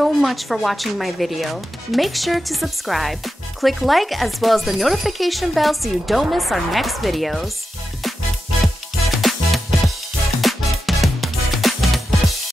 So much for watching my video. Make sure to subscribe. Click like as well as the notification bell so you don't miss our next videos.